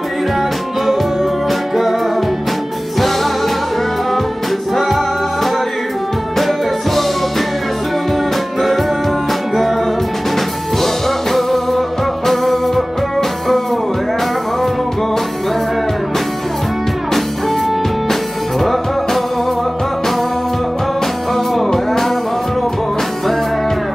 olvidaré.